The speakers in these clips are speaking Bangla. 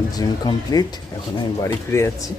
আমার জিম কমপ্লিট এখন আমি বাড়ি ফিরে যাচ্ছি।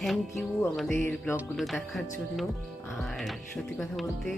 থ্যাংক ইউ আমাদের ব্লগগুলো দেখার জন্য। আর সত্যি কথা বলতে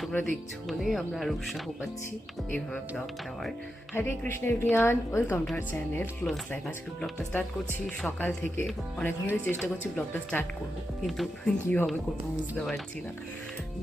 তোমরা দেখছ বলে আমরা আরও উৎসাহ পাচ্ছি এইভাবে ব্লগ দেওয়ার। Hare Krishna everyone welcome to our channel close life আজকে ব্লগটা স্টার্ট করছি সকাল থেকে। অনেকভাবে চেষ্টা করছি ব্লগটা স্টার্ট করব, কিন্তু কীভাবে করব বুঝতে পারছি না।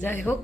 যাই হোক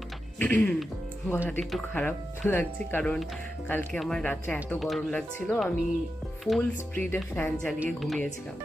গলাটা একটু খারাপ লাগছে, কারণ কালকে আমার রাত্রে এত গরম লাগছিল, আমি ফুল স্পিডে ফ্যান চালিয়ে ঘুমিয়েছিলাম।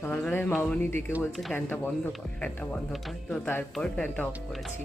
সকালবেলায় মামনি ডেকে বলছে ফ্যানটা বন্ধ কর ফ্যানটা বন্ধ কর। তো তারপর ফ্যানটা অফ করেছি।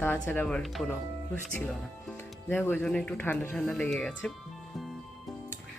তাছাড়া আমার কোনো হুশ ছিল না। যাই হোক ওই জন্য একটু ঠান্ডা ঠান্ডা লেগে গেছে।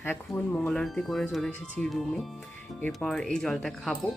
এখন মঙ্গলারতি করে চলে এসেছি রুমে এরপর এই জলটা খাব,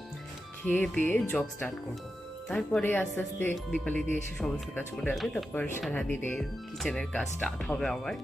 খেয়ে দিয়ে জব স্টার্ট করব। তারপরে আস্তে আস্তে দীপালি দিয়ে এসে সমস্ত কাজ করে আসবে। তারপর সারাদিনের কিচেনের কাজ স্টার্ট হবে আমার।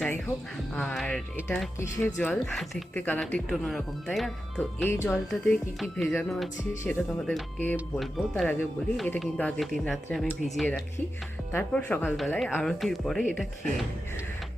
যাই হোক, আর এটা কিসের জল? দেখতে কালারটা একটু অন্যরকম, তাই না? তো এই জলটাতে কি কি ভেজানো আছে সেটা তোমাদেরকে বলব। তার আগে বলি, এটা কিন্তু আগের দিন রাত্রে আমি ভিজিয়ে রাখি। তারপর সকালবেলায় আরতির পরে এটা খেয়ে নিই।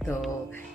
তো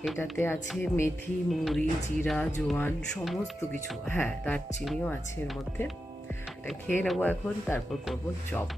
এটাতে আছে মেথি, মুড়ি, জিরা, জোয়ান, সমস্ত কিছু। হ্যাঁ দারচিনিও আছে এর মধ্যে। খেয়ে নেব এখন, তারপর করব জব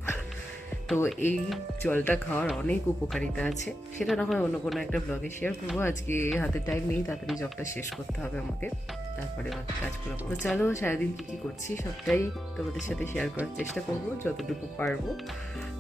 তো এই জলটা খাওয়ার অনেক উপকারিতা আছে। সেটা না হয় অন্য কোনো একটা ব্লগে শেয়ার করব। আজকে হাতে টাইম নেই, তাড়াতাড়ি জবটা শেষ করতে হবে আমাকে। তারপরে বাকি কাজগুলো তো চলো, সারাদিন কী কী করছি সবটাই তোমাদের সাথে শেয়ার করার চেষ্টা করব, যতটুকু পারব।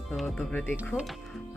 তো তোমরা দেখো,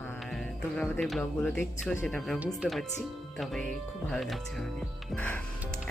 আর তোমরা আমাদের ব্লগগুলো দেখছ সেটা আমরা বুঝতে পারছি, তবে খুব ভালো লাগছে আমাদের।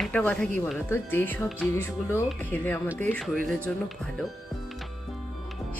একটা কথা কি বলো তো যেসব জিনিসগুলো খেলে আমাদের শরীরের জন্য ভালো,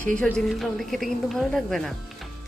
সেই সব জিনিসগুলো আমাদের খেতে কিন্তু ভালো লাগবে না।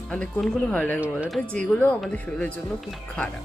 আমাদের কোনগুলো ভালো লাগবে বলো তো যেগুলো আমাদের শরীরের জন্য খুব খারাপ।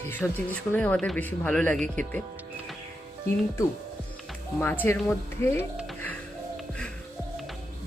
সেসব জিনিসগুলোই আমাদের বেশি ভালো লাগে খেতে। কিন্তু মাছের মধ্যে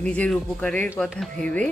নিজের উপকারের কথা ভেবে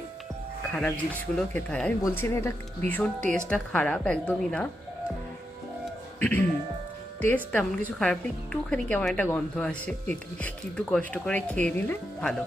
খারাপ জিনিসগুলো খেতে হয়। আমি বলছি না, এটা ভীষণ টেস্টটা খারাপ, একদমই না। টেস্ট তেমন কিছু খারাপ নেই, একটুখানি কেমন একটা গন্ধ আসে। এটি কিন্তু কষ্ট করে খেয়ে নিলে ভালো।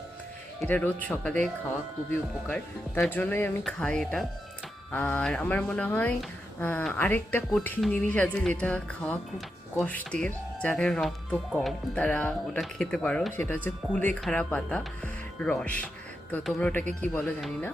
এটা রোজ সকালে খাওয়া খুবই উপকার। তার জন্যই আমি খাই এটা। আর আমার মনে হয় আরেকটা কঠিন জিনিস আছে যেটা খাওয়া খুব কষ্টের, যাদের রক্ত কম, তারা ওটা খেতে পারো। সেটা হচ্ছে কুলে খাড়া পাতা রস। তো তোমরা ওটাকে কি বলো জানি না।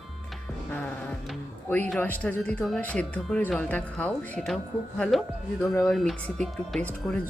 ওই রসটা যদি তোমরা সেদ্ধ করে জলটা খাও, সেটাও খুব ভালো। যদি তোমরা আবার মিক্সিতে একটু পেস্ট করে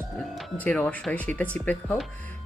যে রস হয়, সেটা চিপে খাও,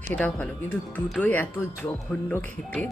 সেটাও ভালো। কিন্তু দুটোই এত জঘন্য খেতে,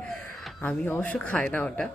আমি অবশ্য খাই না ওটা।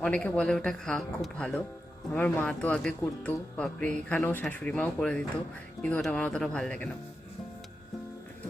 অনেকে বলে ওটা খা খুব ভালো। আমার মা তো আগে করতো, বাপরে, এখানেও শাশুড়ি মাও করে দিত, কিন্তু ওটা আমার অতটা ভালো লাগে না।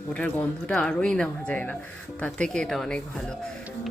ওটার গন্ধটা আরোই নেওয়া যায় না, তার থেকে এটা অনেক ভালো।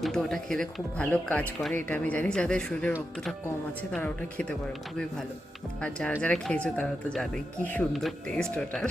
কিন্তু ওটা খেলে খুব ভালো কাজ করে, এটা আমি জানি যাদের শরীরে রক্তটা কম আছে, তারা ওটা খেতে পারে, খুবই ভালো। আর যারা যারা খেয়েছো তারা তো জানোই, কি সুন্দর টেস্ট ওটার।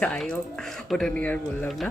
যাই হোক, ওটা নিয়ে আর বললাম না,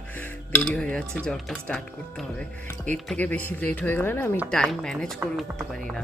দেরি হয়ে যাচ্ছে, জ্বরটা স্টার্ট করতে হবে। এর থেকে বেশি লেট হয়ে গেলে না আমি টাইম ম্যানেজ করে উঠতে পারি না।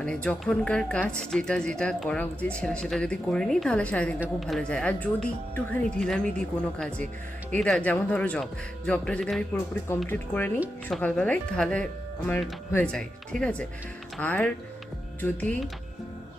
মানে যখনকার কাজ যেটা যেটা করা উচিত সেটা সেটা যদি করে নিই, তাহলে সারাদিনটা খুব ভালো যায়। আর যদি একটুখানি ঢিলামি দিই কোনো কাজে, এই যেমন ধরো জব জবটা যদি আমি পুরোপুরি কমপ্লিট করে নিই সকালবেলায়, তাহলে আমার হয়ে যায়, ঠিক আছে? আর যদি,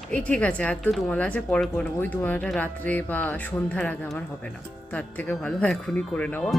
এই ঠিক আছে, আর তো দুমালা আছে, পরে করে নেব। ওই দুমালাটা রাত্রে বা সন্ধ্যার আগে আমার হবে না। তার থেকে ভালো এখনই করে নেওয়া।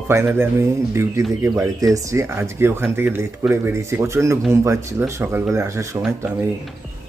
ফাইনালি আমি ডিউটি থেকে বাড়িতে এসেছি। আজকে ওখান থেকে লেট করে বেরিয়েছি। প্রচণ্ড ঘুম পাচ্ছিল সকালবেলায় আসার সময়। তো আমি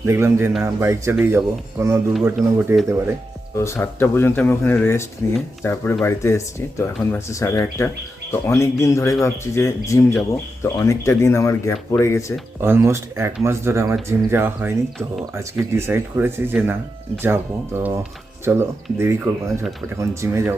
দেখলাম যে, না বাইক চালিয়ে যাব। কোনো দুর্ঘটনা ঘটে যেতে পারে। তো সাতটা পর্যন্ত আমি ওখানে রেস্ট নিয়ে তারপরে বাড়িতে এসেছি। তো এখন বাসে সাড়ে আটটা। তো অনেক দিন ধরেই ভাবছি যে জিম যাব। তো অনেকটা দিন আমার গ্যাপ পড়ে গেছে। অলমোস্ট এক মাস ধরে আমার জিম যাওয়া হয়নি। তো আজকে ডিসাইড করেছি যে, না, যাব। তো চলো, দেরি করব না, ঝটপট এখন জিমে যাব।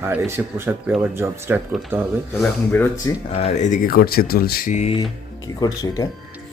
আর এসে প্রসাদ পেয়ে আবার জব স্টার্ট করতে হবে। তবে এখন বেরোচ্ছি। আর এদিকে করছে তুলসী। কি করছ এটা?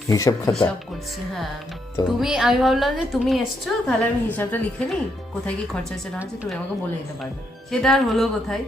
হিসাব খাতা। করছি হ্যাঁ। তুমি আমি ভাবলাম যে তুমি এসছো তাহলে আমি হিসাবটা লিখে নিই। কোথায় কি খরচা হচ্ছে না হচ্ছে তুমি আমাকে বলে দিতে পারবে। সেটা আর হলো কোথায়?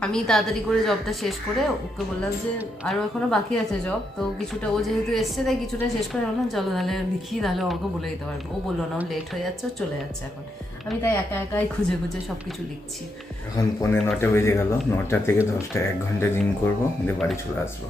আমি তাড়াতাড়ি করে জবটা শেষ করে ওকে বললাম যে আরও এখনও বাকি আছে জব তো কিছুটা ও যেহেতু এসছে তাই কিছুটা শেষ করে বললাম চলো তাহলে লিখি তাহলে আমাকে বলে দিতে পারবে। ও বলল না ও লেট হয়ে যাচ্ছে ও চলে যাচ্ছে এখন। আমি তাই একা একাই খুঁজে খুঁজে সব কিছু লিখছি। এখন পনেরো নটা বেজে গেল, নটা থেকে দশটা এক ঘণ্টা জিম করব বাড়ি চলে আসব।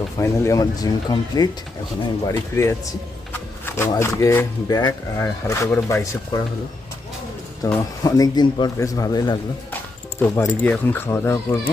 তো ফাইনালি আমার জিম কমপ্লিট এখন আমি বাড়ি ফিরে যাচ্ছি। তো আজকে ব্যাক আর হালকা করে বাইসেপ করা হলো। তো অনেক দিন পর বেশ ভালোই লাগল। তো বাড়ি গিয়ে এখন খাওয়া দাওয়া করব।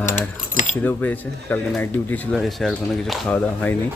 আর খুব খিদেও পেয়েছে। কালকে নাইট ডিউটি ছিল, এসে আর কোনো কিছু খাওয়া দাওয়া হয়নি।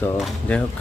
তো যাই হোক,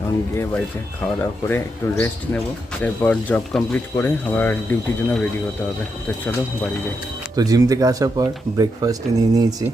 এখন গিয়ে বাড়িতে খাওয়া দাওয়া করে একটু রেস্ট নেব। এরপর জব কমপ্লিট করে আবার ডিউটির জন্য রেডি হতে হবে। তো চলো বাড়ি যাই। তো জিম থেকে আসার পর ব্রেকফাস্টে নিয়ে নিয়েছি।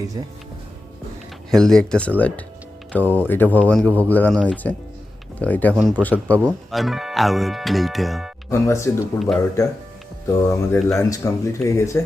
এই যে হেলদি একটা স্যালাড তো এটা ভগবানকে ভোগ লাগানো হয়েছে। তো এটা এখন প্রসাদ পাবো. এখন বাজছে দুপুর বারোটা। তো আমাদের লাঞ্চ কমপ্লিট হয়ে গেছে।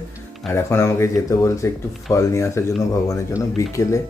আর এখন আমাকে যেতে বলছে একটু ফল নিয়ে আসার জন্য ভগবানের জন্য। বিকেলে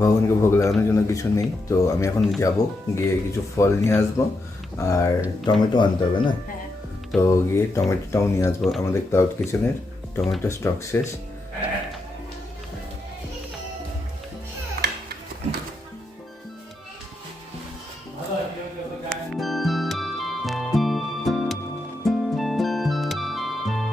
ভগবানকে ভোগ লাগানোর জন্য কিছু নেই। তো আমি এখন যাব গিয়ে কিছু ফল নিয়ে আসব। আর টমেটো আনতে হবে না? তো গিয়ে টমেটোটাও নিয়ে আসব। আমাদের ক্লাউড কিচেনের টমেটো স্টক শেষ।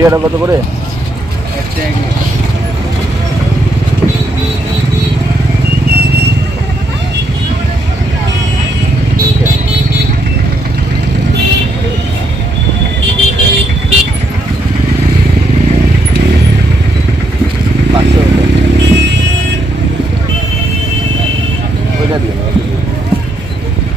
পেয়ারা কত করে?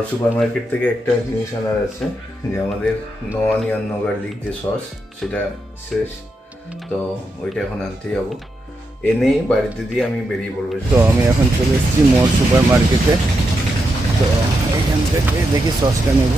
তো মোর সুপার মার্কেট থেকে একটা জিনিস আনার আছে, যে আমাদের নো অনিয়ন নো গার্লিক যে সস, সেটা শেষ। তো ওইটা এখন আনতে যাব। এনেই বাড়িতে দিয়ে আমি বেরিয়ে পড়ব। তো আমি এখন চলে এসেছি মোর সুপার মার্কেটে তো এখান থেকে দেখি সসটা নেব।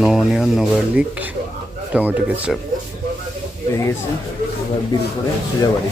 No onion no garlic tomato ketchup. পেয়ে এবার বিল করে সোজা বাড়ি।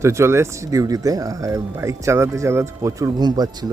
তো চলে এসেছি ডিউটিতে আর বাইক চালাতে চালাতে প্রচুর ঘুম পাচ্ছিল।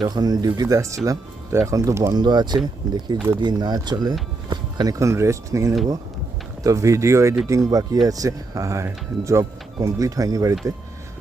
যখন ডিউটিতে আসছিলাম, তো এখন তো বন্ধ আছে, দেখি যদি না চলে খানিক্ষণ রেস্ট নিয়ে নেব। তো ভিডিও এডিটিং বাকি আছে, আর জব কমপ্লিট হয়নি বাড়িতে,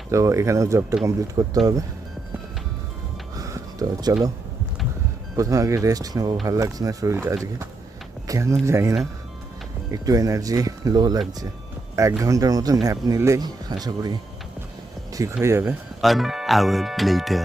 তো এখানেও জবটা কমপ্লিট করতে হবে। তো চলো, প্রথমে আগে রেস্ট নেব, ভালো লাগছে না শরীরটা আজকে। কেন জানি না। একটু এনার্জি লো লাগছে। এক ঘণ্টার মতো ন্যাপ নিলেই আশা করি ঠিক হয়ে যাবে। One hour later.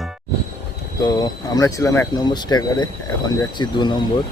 তো আমরা ছিলাম এক নম্বর স্ট্যাকারে এখন যাচ্ছি দু নম্বর।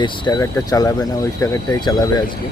এই স্ট্যাকারটা চালাবে না ওই স্ট্যাগারটাই চালাবে আজকে।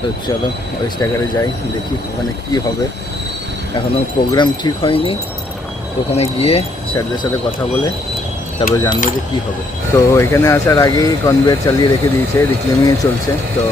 তো চলো ওই স্ট্যাকারে যাই দেখি ওখানে কি হবে। এখনও প্রোগ্রাম ঠিক হয়নি। ওখানে গিয়ে স্যারদের সাথে কথা বলে তারপরে জানব যে কী হবে। তো এখানে আসার আগেই কনভেয়ার চালিয়ে রেখে দিয়েছে রিক্লেমিংয়ে চলছে। তো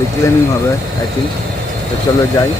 রিক্লেমিং হবে আই থিঙ্ক তো চলো যাই।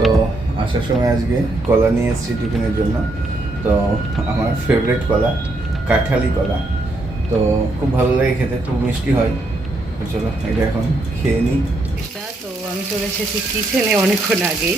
তো আসার সময় আজকে কলা নিয়ে এসেছি টিফিনের জন্য। তো আমার ফেভারিট কলা, কাঁঠালি কলা। তো খুব ভালো লাগে খেতে, খুব মিষ্টি হয়। চলো, এটা এখন খেয়ে নিই। তো আমি চলে এসেছি কিচেনে অনেকক্ষণ আগেই।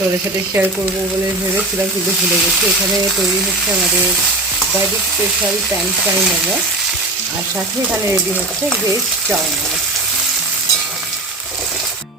তো ওদের সাথে শেয়ার করব বলে ভেবেছিলাম, কিন্তু ভুলে গেছি। এখানে তৈরি হচ্ছে আমাদের বাড়ির স্পেশাল প্যান ফ্রাই মোমো। আর সাথে এখানে রেডি হচ্ছে ভেজ চাউমিন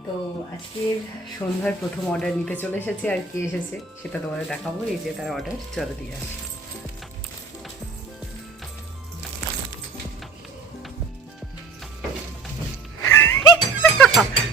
তো আজকের সন্ধ্যার প্রথম অর্ডার নিতে চলে এসেছে আর কি এসেছে সেটা তোমাদের দেখাবো, এই যে তার অর্ডার চলো দিয়ে আসি।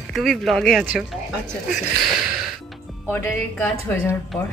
তুমি ব্লগে আছো। আচ্ছা আচ্ছা। অর্ডারের কাজ হয়ে যাওয়ার পর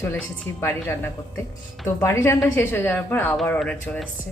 চলে এসেছি বাড়ি রান্না করতে। তো বাড়ি রান্না শেষ হয়ে যাওয়ার পর আবার অর্ডার চলে এসেছে।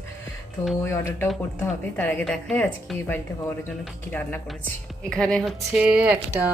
তো ওই অর্ডারটাও করতে হবে। তার আগে দেখাই আজকে বাড়িতে ভগবানের জন্য কী কী রান্না করেছি। এখানে হচ্ছে একটা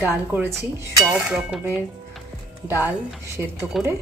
ডাল করেছি। সব রকমের ডাল সেদ্ধ করে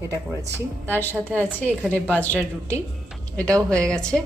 এটা করেছি। তার সাথে আছে এখানে বাজরার রুটি। এটাও হয়ে গেছে।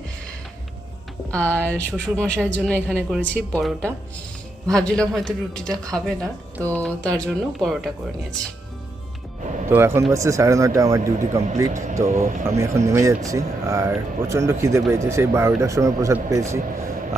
আর শ্বশুরমশাইয়ের জন্য এখানে করেছি পরোটা। ভাবছিলাম হয়তো রুটিটা খাবে না, তো তার জন্য পরোটা করে নিয়েছি। তো এখন বাজছে সাড়ে নটা আমার ডিউটি কমপ্লিট তো আমি এখন নেমে যাচ্ছি, আর প্রচণ্ড খিদে পেয়েছে, সেই বারোটার সময় প্রসাদ পেয়েছি।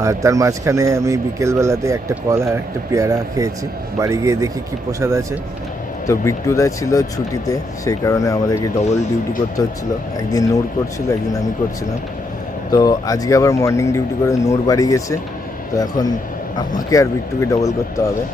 আর তার মাঝখানে আমি বিকেলবেলাতে একটা কলা আর একটা পেয়ারা খেয়েছি, বাড়ি গিয়ে দেখি কি প্রসাদ আছে। তো বিট্টুদা ছিল ছুটিতে, সেই কারণে আমাদেরকে ডবল ডিউটি করতে হচ্ছিল। একদিন নূর করছিল, একদিন আমি করছিলাম। তো আজকে আবার মর্নিং ডিউটি করে নূর বাড়ি গেছে, তো এখন আমাকে আর বিট্টুকে ডবল করতে হবে।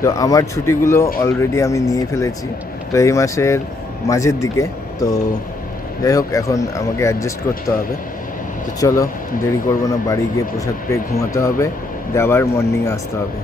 তো আমার ছুটিগুলো অলরেডি আমি নিয়ে ফেলেছি। তো এই মাসের মাঝের দিকে। তো যাই হোক, এখন আমাকে অ্যাডজাস্ট করতে হবে। তো চলো, দেরি করব না, বাড়ি গিয়ে প্রসাদ পেয়ে ঘুমাতে হবে। দিয়ে আবার মর্নিংয়ে আসতে হবে।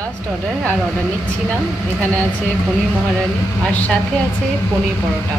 লাস্ট অর্ডার আর অর্ডার নিচ্ছি না। এখানে আছে পনির মহারানি, আর সাথে আছে পনির পরোটা।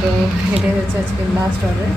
তো এটাই হচ্ছে আজকে লাস্ট অর্ডার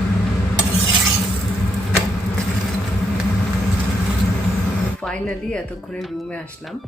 ফাইনালি এতক্ষণে রুমে আসলাম।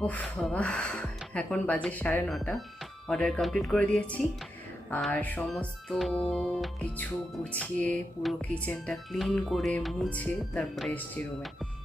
উফ, বাবা। এখন বাজে সাড়ে নটা। অর্ডার কমপ্লিট করে দিয়েছি। আর সমস্ত কিছু গুছিয়ে পুরো কিচেনটা ক্লিন করে মুছে তারপরে এসছি রুমে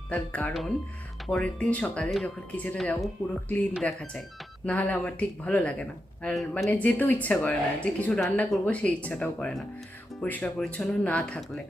তার কারণ, পরের দিন সকালে যখন কিচেনে যাব, পুরো ক্লিন দেখা যায়। নাহলে আমার ঠিক ভালো লাগে না। আর মানে যেতেও ইচ্ছা করে না। যে কিছু রান্না করব সেই ইচ্ছাটাও করে না। পরিষ্কার পরিচ্ছন্ন না থাকলে।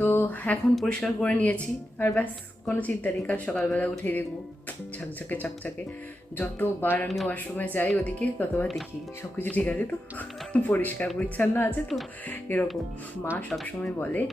তো এখন পরিষ্কার করে নিয়েছি। আর ব্যাস, কোনো চিন্তা নেই, কাল সকালবেলা উঠে দেখব। ঝকঝকে, চকচকে। যতবার আমি ওয়াশরুমে যাই ওদিকে, ততবার দেখি সব কিছু ঠিক আছে তো। পরিষ্কার, পরিচ্ছন্ন আছে তো, এরকম। মা সবসময় বলে,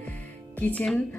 কিচেন,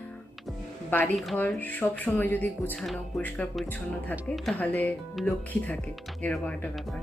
বাড়িঘর সব সময় যদি গুছানো, পরিষ্কার, পরিচ্ছন্ন থাকে, তাহলে লক্ষ্মী থাকে। এরকম একটা ব্যাপার।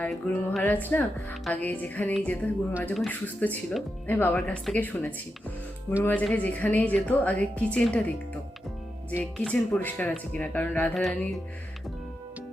আর গুরু মহারাজ না আগে যেখানেই যেত, গুরু মহারাজ যখন সুস্থ ছিল, আমি বাবার কাছ থেকে শুনেছি। গুরু মহারাজ আগে যেখানেই যেত, আগে কিচেনটা দেখতো যে কিচেন পরিষ্কার আছে কিনা। কারণ রাধারানীর,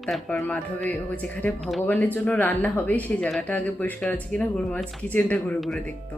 তারপর মাধবে ও যেখানে ভগবানের জন্য রান্না হবে, সেই জায়গাটা আগে পরিষ্কার আছে কিনা, গুরু মহারাজ কিচেনটা ঘুরে ঘুরে দেখতো।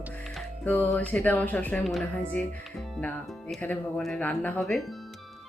তো সেটা আমার সবসময় মনে হয় যে, না, এখানে ভগবানের রান্না হবে,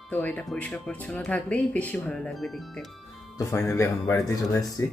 তো এটা পরিষ্কার পরিচ্ছন্ন থাকলেই বেশি ভালো লাগবে দেখতে। তো ফাইনালি এখন বাড়িতে চলে এসেছি।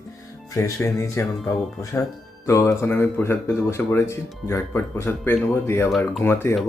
ফ্রেশ হয়ে নিয়েছি, এখন পাবো প্রসাদ। তো এখন আমি প্রসাদ পেতে বসে পড়েছি। ঝটপট প্রসাদ পেয়ে নেব, দিয়ে আবার ঘুমাতে যাব।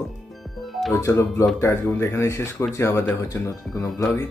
তো চলো ব্লগটা আজকে মধ্যে এখানেই শেষ করছি। আবার দেখা হচ্ছে নতুন কোনো ব্লগে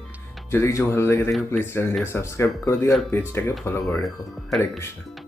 যদি কিছু ভালো লেগে থাকে প্লিজ চ্যানেলটাকে সাবস্ক্রাইব করে দিও আর পেজটাকে ফলো করে রেখো। হরে কৃষ্ণ।